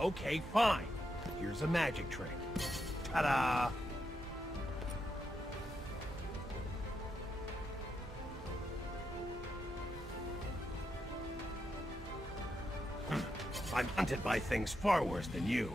Okay, fine. Here's a magic trick. Ta-da! Hmm. I'm hunted by things far worse than you.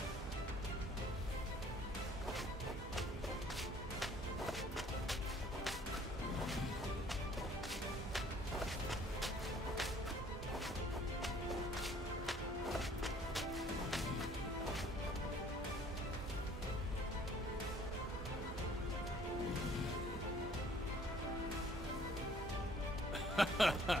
Ha ha ha.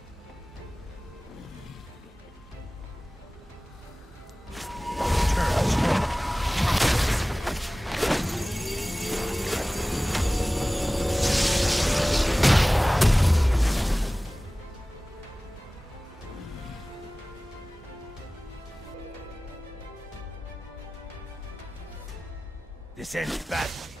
This ends badly.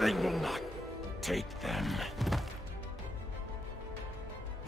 They will not take them.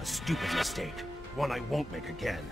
A stupid mistake. One I won't make again.